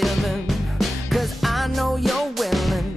feeling, cause I know you're willing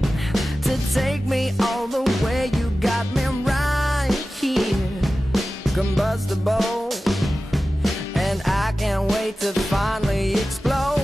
to take me all the way. You got me right here, combustible, and I can't wait to finally explode.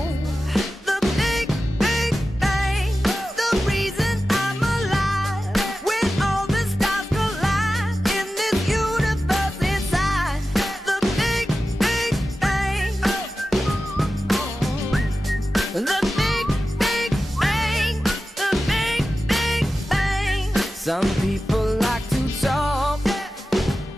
The big, big bang, the big, big bang. Some people like to talk,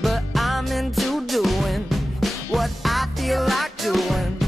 but I'm into doing what I feel like doing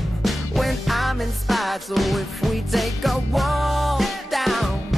when I'm inspired. So if we take a walk down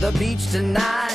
the beach tonight.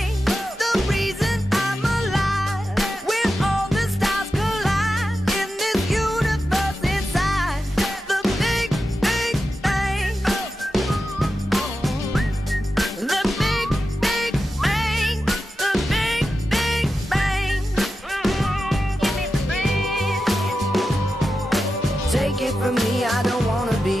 it from me, I don't wanna be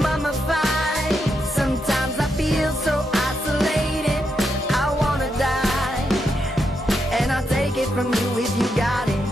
mummified. Sometimes I feel so isolated, I wanna die. And I'll take it from you if you got it.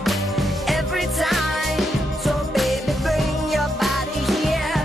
Every time, so baby, bring your body here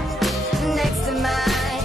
next to mine,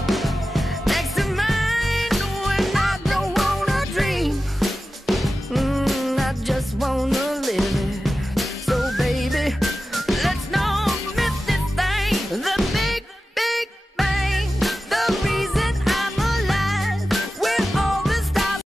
next to mine. When I don't wanna dream, mm, I just wanna.